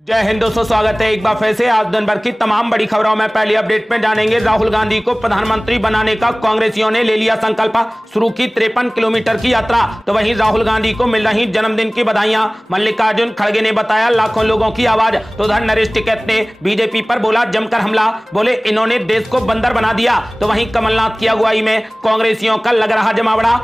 जय हिंद दोस्तों, स्वागत है एक बार फिर से। आज दिन भर की तमाम बड़ी खबरों में पहली अपडेट में जानेंगे। राहुल गांधी को प्रधानमंत्री बनाने का कांग्रेसियों ने ले लिया संकल्प। शुरू की तिरपन किलोमीटर की यात्रा तो वहीं राहुल गांधी को मिल रही जन्मदिन की बधाइयाँ। मल्लिकार्जुन खड़गे ने बताया, लाखों लोगों की आवाज़। तो उधर नरेश टिकैत ने बीजेपी पर बोला जमकर हमला। बोले, इन्होंने देश को बंदर बना दिया। तो वही कमलनाथ की अगुवाई में कांग्रेसियों का लग रहा जमावड़ा।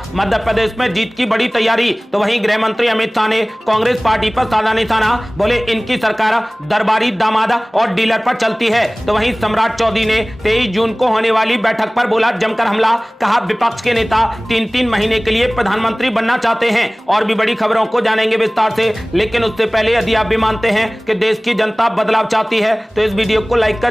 मध्य प्रदेश में जीत की बड़ी तैयारी। तो वही गृह मंत्री अमित शाह ने कांग्रेस पार्टी पर साधा निशाना। बोले, इनकी सरकार दरबारी दामादा और डीलर पर चलती है। तो वहीं सम्राट चौधरी ने 23 जून को होने वाली बैठक पर बोला, जमकर हमला, कहा, विपक्ष के नेता तीन तीन महीने के लिए प्रधानमंत्री बनना चाहते हैं और भी बड़ी खबरों को जानेंगे विस्तार से, लेकिन उससे पहले यदि आप भी मानते हैं कि देश की जनता बदलाव चाहती है तो इस वीडियो को लाइक कर,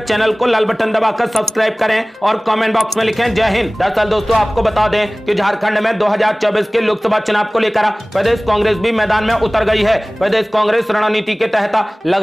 चैनल को लाल बटन दबाकर सब्सक्राइब करें और कमेंट बॉक्स में लिखें, जय हिंद। दरअसल दोस्तों, आपको बता दें कि झारखंड में 2024 के लोकसभा चुनाव को लेकर प्रदेश कांग्रेस भी मैदान में उतर गई है। प्रदेश कांग्रेस रणनीति के तहत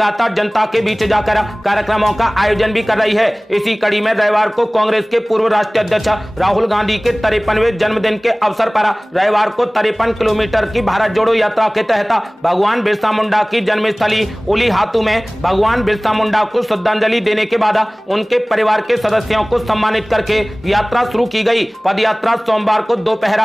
लगातार जनता के बीच जाकर कार्यक्रमों का आयोजन भी कर रही है। इसी कड़ी में रविवार को कांग्रेस के पूर्व राष्ट्रीय अध्यक्ष राहुल गांधी के तिरपनवे जन्मदिन के अवसर पर रविवार को तिरपन किलोमीटर की भारत जोड़ो यात्रा के तहत भगवान बिरसा मुंडा की जन्मस्थली उली हाथू में भगवान बिरसा मुंडा को श्रद्धांजलि देने के बाद उनके परिवार के सदस्यों को सम्मानित करके यात्रा शुरू की गई। पद यात्रा सोमवार को दोपहर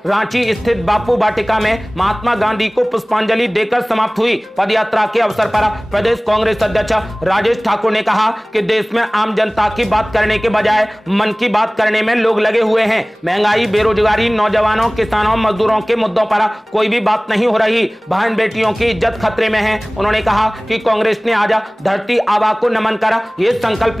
रांची स्थित बापू वाटिका में महात्मा गांधी को पुष्पांजलि देकर समाप्त हुई। पद यात्रा के अवसर पर प्रदेश कांग्रेस अध्यक्ष राजेश ठाकुर ने कहा कि देश में आम जनता की बात करने के बजाय मन की बात करने में लोग लगे हुए हैं। महँगाई, बेरोजगारी, नौजवानों, किसानों, मजदूरों के मुद्दों पर कोई भी बात नहीं हो रही। बहन बेटियों की इज़्ज़त खतरे में है। उन्होंने कहा कि कांग्रेस ने आज धरती आवा को नमन कर यह संकल्प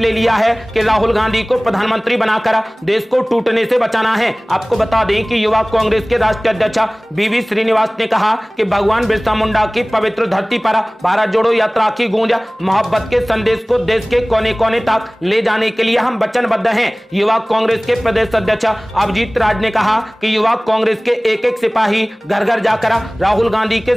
ले लिया है कि राहुल गांधी को प्रधानमंत्री बनाकर देश को टूटने से बचाना है। आपको बता दें कि युवा कांग्रेस के राष्ट्रीय अध्यक्ष बीवी श्रीनिवास ने कहा कि भगवान बिरसा मुंडा की पवित्र धरती पर भारत जोड़ो यात्रा की गूंज मोहब्बत के संदेश को देश के कोने कोने तक ले जाने के लिए हम वचनबद्ध हैं। युवा कांग्रेस के प्रदेश अध्यक्ष अभिजीत राज ने कहा कि युवा कांग्रेस के एक एक सिपाही घर घर जाकर राहुल गांधी के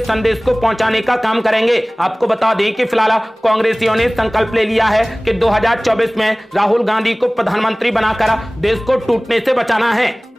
संदेश को पहुँचाने का काम करेंगे। आपको बता दें कि फ़िलहाल कांग्रेसियों ने संकल्प ले लिया है कि 2024 में राहुल गांधी को प्रधानमंत्री बनाकर देश को टूटने से बचाना है।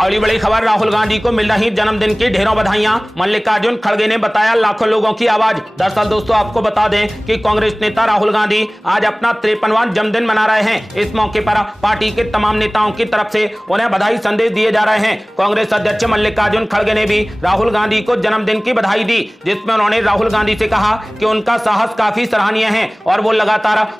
अगली बड़ी खबर, राहुल गांधी को मिल रही जन्मदिन की ढेरों बधाइयाँ। मल्लिकार्जुन खड़गे ने बताया लाखों लोगों की आवाज़। दरअसल दोस्तों, आपको बता दें कि कांग्रेस नेता राहुल गांधी आज अपना तिरपनवा जन्मदिन मना रहे हैं। इस मौके पर पार्टी के तमाम नेताओं की तरफ़ से उन्हें बधाई संदेश दिए जा रहे हैं। कांग्रेस अध्यक्ष मल्लिकार्जुन खड़गे ने भी राहुल गांधी को जन्मदिन की बधाई दी, जिसमें उन्होंने राहुल गांधी से कहा कि उनका साहस काफ़ी सराहनीय है और वो लगातार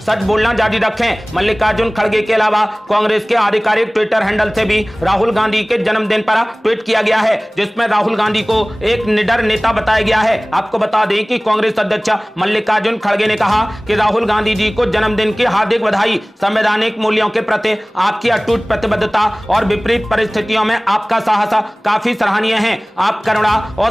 सच बोलना जारी रखें। मल्लिकार्जुन खड़गे के अलावा कांग्रेस के आधिकारिक ट्विटर हैंडल से भी राहुल गांधी के जन्मदिन पर ट्वीट किया गया है, जिसमें राहुल गांधी को एक निडर नेता बताया गया है। आपको बता दें कि कांग्रेस अध्यक्ष मल्लिकार्जुन खड़गे ने कहा कि राहुल गांधी जी को जन्मदिन की हार्दिक बधाई, संवैधानिक मूल्यों के प्रति आपकी अटूट प्रतिबद्धता और विपरीत परिस्थितियों में आपका साहस काफ़ी सराहनीय है। आप करुणा और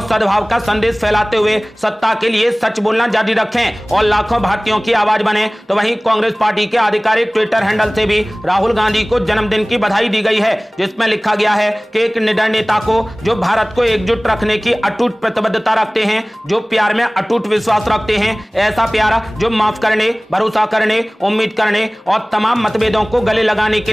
सद्भाव का संदेश फैलाते हुए सत्ता के लिए सच बोलना जारी रखें और लाखों भारतीयों की आवाज़ बने। तो वहीं कांग्रेस पार्टी के आधिकारिक ट्विटर हैंडल से भी राहुल गांधी को जन्मदिन की बधाई दी गई है, जिसमें लिखा गया है कि एक निडर नेता को जो भारत को एकजुट रखने की अटूट प्रतिबद्धता रखते हैं, जो प्यार में अटूट विश्वास रखते हैं, ऐसा प्यार जो माफ़ करने, भरोसा करने, उम्मीद करने और तमाम मतभेदों को गले लगाने के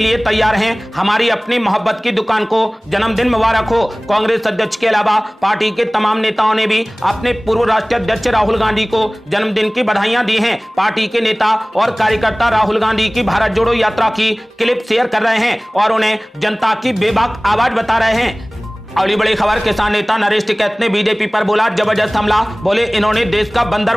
लिए तैयार हैं। हमारी अपनी मोहब्बत की दुकान को जन्मदिन मुबारक हो। कांग्रेस अध्यक्ष के अलावा पार्टी के तमाम नेताओं ने भी अपने पूर्व राष्ट्रीय अध्यक्ष राहुल गांधी को जन्मदिन की बधाइयाँ दी हैं। पार्टी के नेता और कार्यकर्ता राहुल गांधी की भारत जोड़ो यात्रा की क्लिप शेयर कर रहे हैं और उन्हें जनता की बेबाक आवाज़ बता रहे हैं। अगली बड़ी खबर, किसान नेता नरेश टिकैत ने बीजेपी पर बोला ज़बरदस्त हमला। बोले, इन्होंने देश का बंदर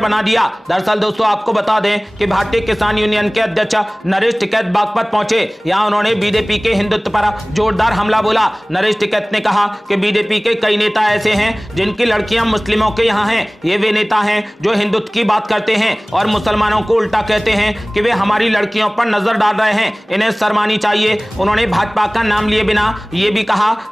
बना दिया। दरअसल दोस्तों, आपको बता दें कि भारतीय किसान यूनियन के अध्यक्ष नरेश टिकैत बागपत पहुँचे। यहाँ उन्होंने बीजेपी के हिंदुत्व पर जोरदार हमला बोला। नरेश टिकैत ने कहा कि बीजेपी के कई नेता ऐसे हैं जिनकी लड़कियाँ मुस्लिमों के यहाँ हैं। ये वे नेता हैं जो हिंदुत्व की बात करते हैं और मुसलमानों को उल्टा कहते हैं कि वे हमारी लड़कियों पर नज़र डाल रहे हैं। इन्हें शर्मानी चाहिए। उन्होंने भाजपा का नाम लिए बिना ये भी कहा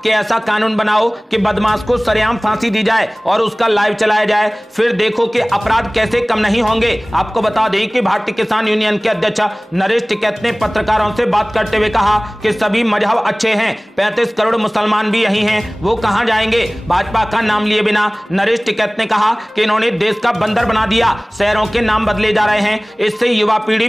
कि ऐसा कानून बना बनाओ कि बदमाश को सरेआम फांसी दी जाए और उसका लाइव चलाया जाए। फिर देखो कि अपराध कैसे कम नहीं होंगे। आपको बता दें कि भारतीय किसान यूनियन के अध्यक्ष नरेश टिकैत ने पत्रकारों से बात करते हुए कहा कि सभी मज़हब अच्छे हैं, पैंतीस करोड़ मुसलमान भी यही हैं, वो कहाँ जाएँगे? भाजपा का नाम लिए बिना नरेश टिकैत ने कहा कि इन्होंने देश का बंदर बना दिया, शहरों के नाम बदले जा रहे हैं, इससे युवा पीढ़ी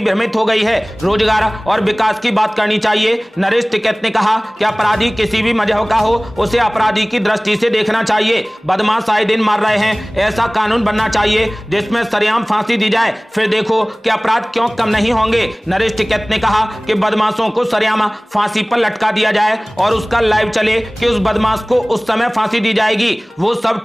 भ्रमित हो गई है। रोज़गार और विकास की बात करनी चाहिए, नरेश टिकैत ने कहा कि अपराधी किसी भी मज़हब का हो, उसे अपराधी आतंकवादी की दृष्टि से देखना चाहिए। बदमाश आए दिन मार रहे हैं। ऐसा कानून बनना चाहिए, जिसमें सरेआम फांसी दी जाए। फिर देखो कि अपराध क्यों कम नहीं होंगे। नरेश टिकैत ने कहा कि बदमाशों को सरेआम फांसी पर लटका दिया जाए और उसका लाइव चले कि उस बदमाश को उस समय फांसी दी जाएगी। वो सब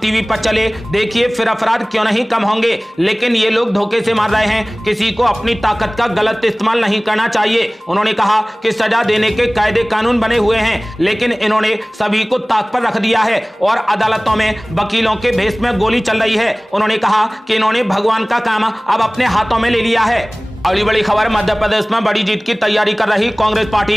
टीवी पर चले। देखिए, फिर अपराध क्यों नहीं कम होंगे। लेकिन ये लोग धोखे से मार रहे हैं। किसी को अपनी ताकत का गलत इस्तेमाल नहीं करना चाहिए। उन्होंने कहा कि सजा देने के कायदे कानून बने हुए हैं। लेकिन इन्होंने सभी को ताक पर रख दिया है और अदालतों में वकीलों के भेष में गोली चल रही है। उन्होंने कहा कि इन्होंने भगवान का काम अब अपने हाथों में ले लिया है। अगली बड़ी खबर मध्य प्रदेश में बड़ी जीत की तैयारी कर रही कांग्रेस पार्टी।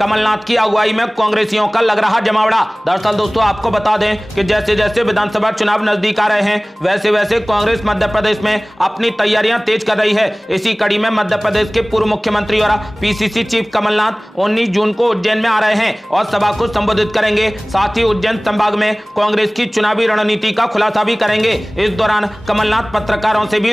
कमलनाथ की अगुवाई में कांग्रेसियों का लग रहा जमावड़ा। दरअसल दोस्तों, आपको बता दें कि जैसे जैसे विधानसभा चुनाव नज़दीक आ रहे हैं वैसे वैसे कांग्रेस मध्य प्रदेश में अपनी तैयारियाँ तेज कर रही है। इसी कड़ी में मध्य प्रदेश के पूर्व मुख्यमंत्री और पीसीसी चीफ कमलनाथ उन्नीस जून को उज्जैन में आ रहे हैं और सभा को संबोधित करेंगे। साथ ही उज्जैन संभाग में कांग्रेस की चुनावी रणनीति का खुलासा भी करेंगे। इस दौरान कमलनाथ पत्रकारों से भी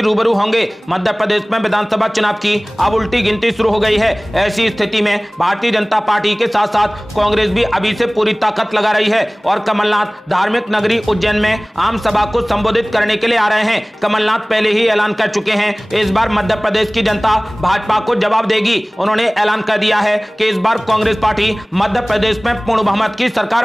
रूबरू होंगे। मध्य प्रदेश में विधानसभा चुनाव की अब उल्टी गिनती शुरू हो गई है। ऐसी स्थिति में भारतीय जनता पार्टी के साथ साथ कांग्रेस भी अभी से पूरी ताकत लगा रही है और कमलनाथ धार्मिक नगरी उज्जैन में आम सभा को संबोधित करने के लिए आ रहे हैं। कमलनाथ पहले ही ऐलान कर चुके हैं। इस बार मध्य प्रदेश की जनता भाजपा को जवाब देगी। उन्होंने ऐलान कर दिया है कि इस बार कांग्रेस पार्टी मध्य प्रदेश में पूर्ण बहुमत की सरकार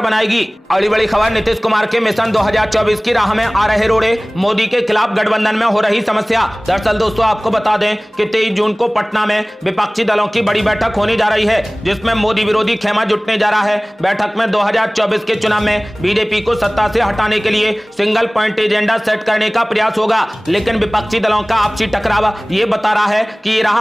बनाएगी। अगली बड़ी खबर, नीतीश कुमार के मिशन 2024 की राह में आ रहे रोड़े। मोदी के खिलाफ गठबंधन में हो रही समस्या। दरअसल दोस्तों, आपको बता दें कि तेईस जून को पटना में विपक्षी दलों की बड़ी बैठक होने जा रही है, जिसमें मोदी विरोधी खेमा जुटने जा रहा है। बैठक में 2024 के चुनाव में बीजेपी को सत्ता से हटाने के लिए सिंगल पॉइंट एजेंडा सेट करने का प्रयास होगा, लेकिन विपक्षी दलों का आपसी टकराव ये बता रहा है कि ये राह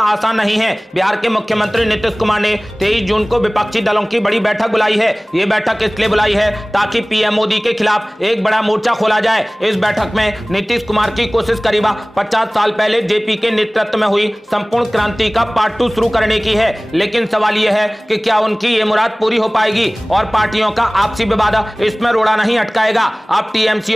आसान नहीं है। बिहार के मुख्यमंत्री नीतीश कुमार ने तेईस जून को विपक्षी दलों की बड़ी बैठक बुलाई है। ये बैठक इसलिए बुलाई है ताकि पीएम मोदी के खिलाफ एक बड़ा मोर्चा खोला जाए। इस बैठक में नीतीश कुमार की कोशिश करीब पचास साल पहले जेपी के नेतृत्व में हुई संपूर्ण क्रांति का पार्ट टू शुरू करने की है। लेकिन सवाल यह है कि क्या उनकी ये मुराद पूरी हो पाएगी और पार्टियों का आपसी विवाद इसमें रोड़ा नहीं अटकाएगा? आप टीएमसी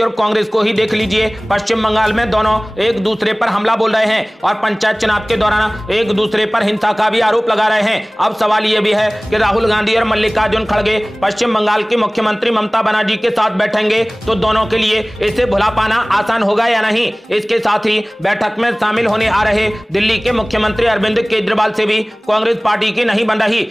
और कांग्रेस को ही देख लीजिए। पश्चिम बंगाल में दोनों एक दूसरे पर हमला बोल रहे हैं और पंचायत चुनाव के दौरान एक दूसरे पर हिंसा का भी आरोप लगा रहे हैं। अब सवाल यह भी है कि राहुल गांधी और मल्लिकार्जुन खड़गे पश्चिम बंगाल की मुख्यमंत्री ममता बनर्जी के साथ बैठेंगे तो दोनों के लिए इसे भुला पाना आसान होगा या नहीं? इसके साथ ही बैठक में शामिल होने आ रहे दिल्ली के मुख्यमंत्री अरविंद केजरीवाल से भी कांग्रेस पार्टी की नहीं बन रही।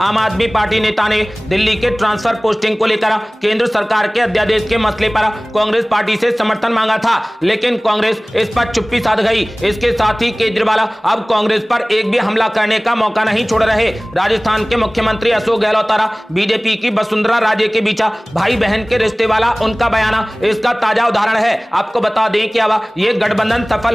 आम आदमी पार्टी नेता ने दिल्ली के ट्रांसफ़र पोस्टिंग को लेकर केंद्र सरकार के अध्यादेश के मसले पर कांग्रेस पार्टी से समर्थन मांगा था, लेकिन कांग्रेस इस पर चुप्पी साध गई। इसके साथ ही केजरीवाल अब कांग्रेस पर एक भी हमला करने का मौका नहीं छोड़ रहे। राजस्थान के मुख्यमंत्री अशोक गहलोत और बीजेपी की वसुंधरा राजे के बीच भाई बहन के रिश्ते वाला उनका बयान, इसका ताज़ा उदाहरण है। आपको बता दें कि अब ये गठबंधन सफल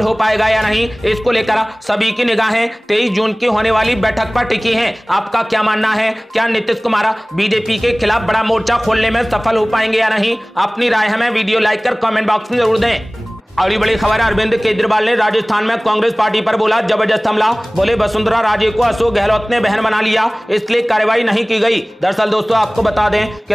हो पाएगा या नहीं, इसको लेकर सभी की निगाहें तेईस जून की होने वाली बैठक पर टिकी हैं। आपका क्या मानना है? क्या नीतीश कुमार बीजेपी के खिलाफ बड़ा मोर्चा खोलने में सफल हो पाएँगे या नहीं? अपनी राय हमें वीडियो लाइक कर कमेंट बॉक्स में ज़रूर दें। अगली बड़ी खबर है, अरविंद केजरीवाल ने राजस्थान में कांग्रेस पार्टी पर बोला ज़बरदस्त हमला। बोले, वसुंधरा राजे को अशोक गहलोत ने बहन बना लिया, इसलिए कार्रवाई नहीं की गई। दरअसल दोस्तों, आपको बता दें कि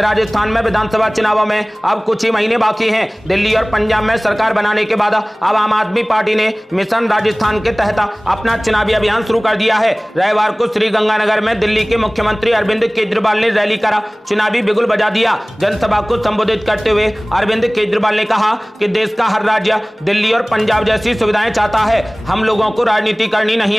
राजस्थान में विधानसभा चुनावों में अब कुछ ही महीने बाकी हैं। दिल्ली और पंजाब में सरकार बनाने के बाद अब आम आदमी पार्टी ने मिशन राजस्थान के तहत अपना चुनावी अभियान शुरू कर दिया है। रविवार को श्रीगंगानगर में दिल्ली के मुख्यमंत्री अरविंद केजरीवाल ने रैली कर, चुनावी बिगुल बजा दिया। जनसभा को संबोधित करते हुए अरविंद केजरीवाल ने कहा कि देश का हर राज्य दिल्ली और पंजाब जैसी सुविधाएँ चाहता है। हम लोगों को राजनीति करनी नहीं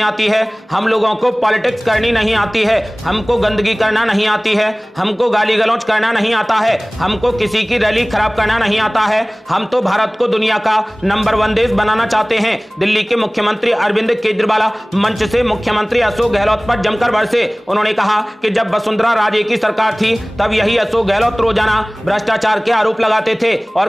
आती है। हम लोगों को पॉलिटिक्स करनी नहीं आती है। हमको गंदगी करना नहीं आती है। हमको गाली गलौच करना नहीं आता है। हमको किसी की रैली खराब करना नहीं आता है। हम तो भारत को दुनिया का नंबर वन देश बनाना चाहते हैं। दिल्ली के मुख्यमंत्री अरविंद केजरीवाल मंच से मुख्यमंत्री अशोक गहलोत पर जमकर बरसे। उन्होंने कहा कि जब वसुंधरा राजे की सरकार थी, तब यही अशोक गहलोत रोज़ाना भ्रष्टाचार के आरोप लगाते थे और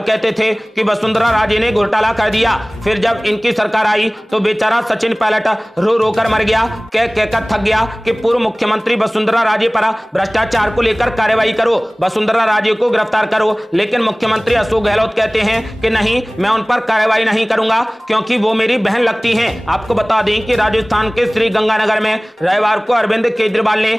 कहते थे कि वसुंधरा राजे ने घोटाला कर दिया। फिर जब इनकी सरकार आई तो बेचारा सचिन पायलट रो रो कर मर गया। कह कहकर थक गया कि पूर्व मुख्यमंत्री वसुंधरा राजे पर भ्रष्टाचार को लेकर कार्रवाई करो, वसुंधरा राजे को गिरफ़्तार करो। लेकिन मुख्यमंत्री अशोक गहलोत कहते हैं कि नहीं, मैं उन पर कार्रवाई नहीं करूँगा, क्योंकि वो मेरी बहन लगती है। आपको बता दें कि राजस्थान के श्री गंगानगर में रविवार को अरविंद केजरीवाल ने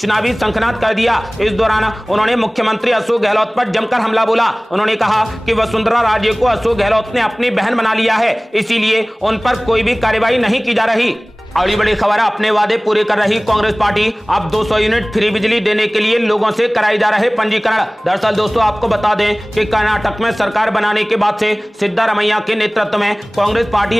चुनावी संखनाद कर दिया। इस दौरान उन्होंने मुख्यमंत्री अशोक गहलोत पर जमकर हमला बोला। उन्होंने कहा कि वसुंधरा राजे को अशोक गहलोत ने अपनी बहन बना लिया है। इसीलिए उन पर कोई भी कार्यवाही नहीं की जा रही। अगली बड़ी खबर है, अपने वादे पूरे कर रही कांग्रेस पार्टी। अब 200 यूनिट फ्री बिजली देने के लिए लोगों से कराई जा रहे पंजीकरण। दरअसल दोस्तों, आपको बता दें कि कर्नाटक में सरकार बनाने के बाद से सिद्धारमैया के नेतृत्व में कांग्रेस पार्टी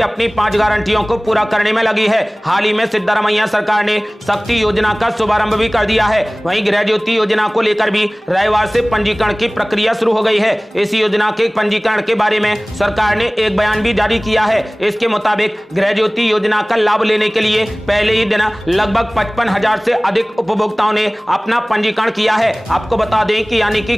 अपनी पाँच गारंटियों को पूरा करने में लगी है। हाल ही में सिद्धारमैया सरकार ने शक्ति योजना का शुभारंभ भी कर दिया है। वही गृह ज्योति योजना को लेकर भी रविवार से पंजीकरण की प्रक्रिया शुरू हो गई है। इस योजना के पंजीकरण के बारे में सरकार ने एक बयान भी जारी किया है। इसके मुताबिक गृह ज्योति योजना का लाभ लेने के लिए पहले ही दिन। लगभग पचपन हज़ार से अधिक उपभोक्ताओं ने अपना पंजीकरण किया है। आपको बता दें कि यानी कि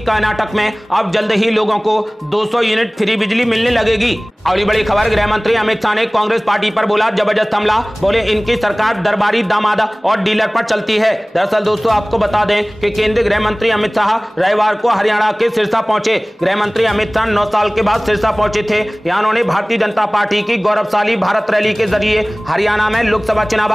कर्नाटक में अब जल्द ही लोगों को 200 यूनिट फ्री बिजली मिलने लगेगी। अगली बड़ी खबर गृह मंत्री अमित शाह ने कांग्रेस पार्टी पर बोला, ज़बरदस्त हमला। बोले, इनकी सरकार दरबारी दामादा और डीलर पर चलती है। दरअसल दोस्तों, आपको बता दें कि केंद्रीय गृह मंत्री अमित शाह रविवार को हरियाणा के सिरसा पहुँचे। गृह मंत्री अमित शाह नौ साल के बाद सिरसा पहुँचे थे। यहाँ उन्होंने भारतीय जनता पार्टी की गौरवशाली भारत रैली के ज़रिए हरियाणा में लोकसभा चुनाव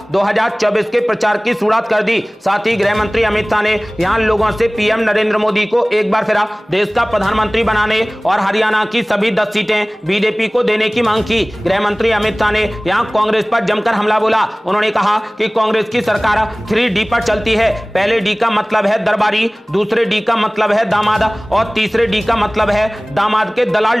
2024 के प्रचार की शुरुआत कर दी। साथ ही गृह मंत्री अमित शाह ने यहाँ लोगों से पीएम नरेंद्र मोदी को एक बार फिर देश का प्रधानमंत्री बनाने और हरियाणा की सभी दस सीटें बीजेपी को देने की मांग की। गृह मंत्री अमित शाह ने यहाँ कांग्रेस पर जमकर हमला बोला। उन्होंने कहा कि कांग्रेस की सरकार थ्री डी पर चलती है। पहले डी का मतलब है दरबारी, दूसरे डी का मतलब है दामाद और तीसरे डी का मतलब है दामाद के दलाल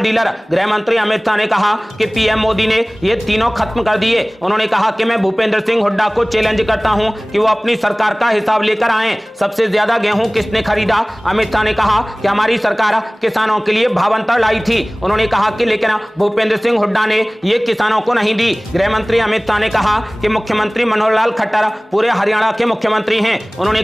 डीलर। गृह मंत्री अमित शाह ने कहा कि पीएम मोदी ने ये तीनों खत्म कर दिए। उन्होंने कहा कि मैं भूपेंद्र सिंह हुड्डा को चैलेंज करता हूँ कि वो अपनी सरकार का हिसाब लेकर आए। सबसे ज़्यादा गेहूँ किसने खरीदा? अमित शाह ने कहा कि हमारी सरकार किसानों के लिए भावंतर लाई थी। उन्होंने कहा कि लेकिन भूपेंद्र सिंह हुड्डा ने ये किसानों को नहीं दी। गृह मंत्री अमित शाह ने कहा कि मुख्यमंत्री मनोहर लाल खट्टर पूरे हरियाणा के मुख्यमंत्री हैं। उन्होंने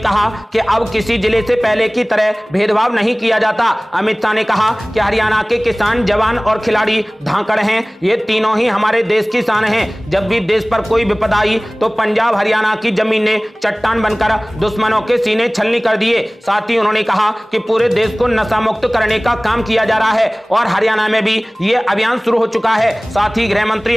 कहा कि अब किसी ज़िले से पहले की तरह भेदभाव नहीं किया जाता। अमित शाह ने कहा कि हरियाणा के किसान, जवान और खिलाड़ी धांकड़ हैं। ये तीनों ही हमारे देश की शान हैं। जब भी देश पर कोई विपदा आई तो पंजाब हरियाणा की ज़मीन ने चट्टान बनकर दुश्मनों के सीने छलनी कर दिए। साथ ही उन्होंने कहा कि पूरे देश को नशा मुक्त करने का काम किया जा रहा है और हरियाणा में भी ये अभियान शुरू हो चुका है। साथ ही गृह मंत्री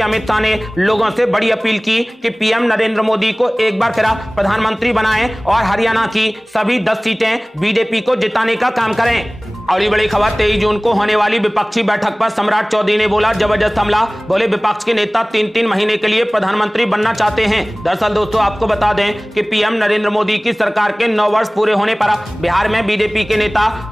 अमित शाह ने लोगों से बड़ी अपील की कि पीएम नरेंद्र मोदी को एक बार फिर प्रधानमंत्री बनाएँ और हरियाणा की सभी दस सीटें बीजेपी को जिताने का काम करें। अगली बड़ी खबर, तेईस जून को होने वाली विपक्षी बैठक पर सम्राट चौधरी ने बोला, ज़बरदस्त हमला। बोले, विपक्ष के नेता तीन तीन महीने के लिए प्रधानमंत्री बनना चाहते हैं। दरअसल दोस्तों, आपको बता दें कि पीएम नरेंद्र मोदी की सरकार के नौ वर्ष पूरे होने पर बिहार में बीजेपी के नेता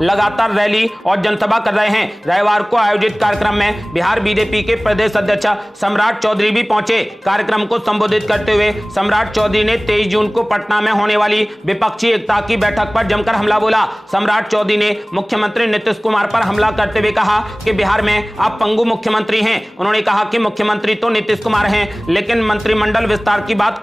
लगातार रैली और जनसभा कर रहे हैं। रविवार को आयोजित कार्यक्रम में बिहार बीजेपी के प्रदेश अध्यक्ष सम्राट चौधरी भी पहुँचे। कार्यक्रम को संबोधित करते हुए सम्राट चौधरी ने तेईस जून को पटना में होने वाली विपक्षी एकता की बैठक पर जमकर हमला बोला। सम्राट चौधरी ने मुख्यमंत्री नीतीश कुमार पर हमला करते हुए कहा कि बिहार में आप पंगु मुख्यमंत्री हैं। उन्होंने कहा कि मुख्यमंत्री तो नीतीश कुमार हैं, लेकिन मंत्रिमंडल विस्तार की बात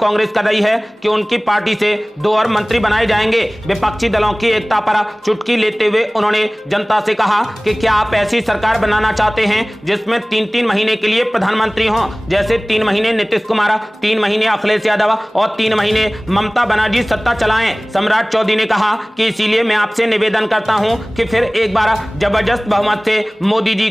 कांग्रेस कर रही है कि उनकी पार्टी से दो और मंत्री बनाए जाएँगे। विपक्षी दलों की एकता पर चुटकी लेते हुए उन्होंने जनता से कहा कि क्या आप ऐसी सरकार बनाना चाहते हैं जिसमें तीन तीन महीने के लिए प्रधानमंत्री हों? जैसे तीन महीने नीतीश कुमार, तीन महीने अखिलेश यादव और तीन महीने ममता बनर्जी सत्ता चलाएँ। सम्राट चौधरी ने कहा कि इसीलिए मैं आपसे निवेदन करता हूँ कि फिर एक बार ज़बरदस्त बहुमत से मोदी जी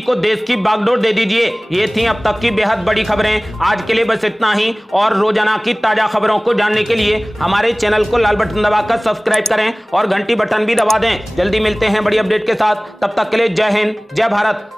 को देश की बागडोर दे दीजिए। ये थी अब तक की बेहद बड़ी खबरें। आज के लिए बस इतना ही और रोज़ाना की ताज़ा खबरों को जानने के लिए हमारे चैनल को लाल बटन दबाकर सब्सक्राइब करें और घंटी बटन भी दबा दें। जल्दी मिलते हैं बड़ी अपडेट के साथ। तब तक के लिए जय हिंद, जय भारत।